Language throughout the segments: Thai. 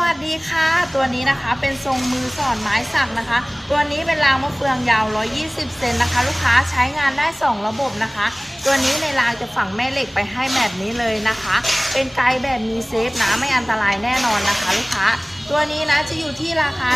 วัสดีค่ะ ตัวนี้นะคะเป็นทรงมือสอนไม้สักนะคะ ตัวนี้เป็นรางมะเฟืองยาว 120 เซนนะคะ ลูกค้าใช้งานได้ 2 ระบบนะคะ ตัวนี้ในรางจะฝังแม่เหล็กไปให้แบบนี้เลยนะคะ เป็นไกด์แบบมีเซฟนะไม่อันตรายแน่นอนนะคะลูกค้าตัวนี้นะจะอยู่ที่ราคา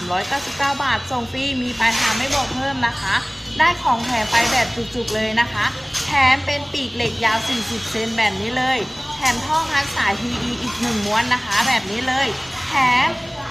1,399 บาทส่งฟรีมีปลายทางไม่บอกเพิ่มนะคะ ได้ของแถมไปแบบจุกๆเลยนะคะ แถมเป็นปีกเหล็กยาว 40 เซนแบบนี้เลย แถมท่อคันสาย PE อีกหนึ่งม้วนนะคะ แบบนี้เลย แถม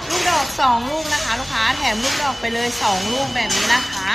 ลูกดอก 2 ลูกนะคะ ลูกค้าแถมลูกดอกไปเลย 2 ลูกแบบนี้นะคะ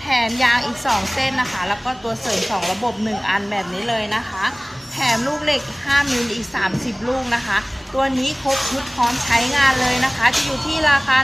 แถมยางอีก 2 เส้นนะคะ แล้วก็ตัวเสริม 2 ระบบ 1 อันแบบนี้เลยนะคะ แถมลูกเหล็ก 5มิลอีก 30 ลูกนะคะ ตัวนี้ครบชุดพร้อมใช้งานเลยนะคะ จะอยู่ที่ราคา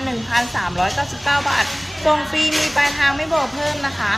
1,399 บาทส่งฟรีมีปลายทางไม่บอกเพิ่มนะคะ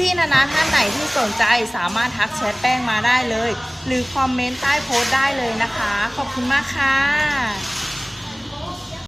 พี่ๆนานาท่านไหนที่สนใจสามารถทักแชทแป้งมาได้เลย หรือคอมเมนต์ใต้โพสต์ได้เลยนะคะ ขอบคุณมากค่ะ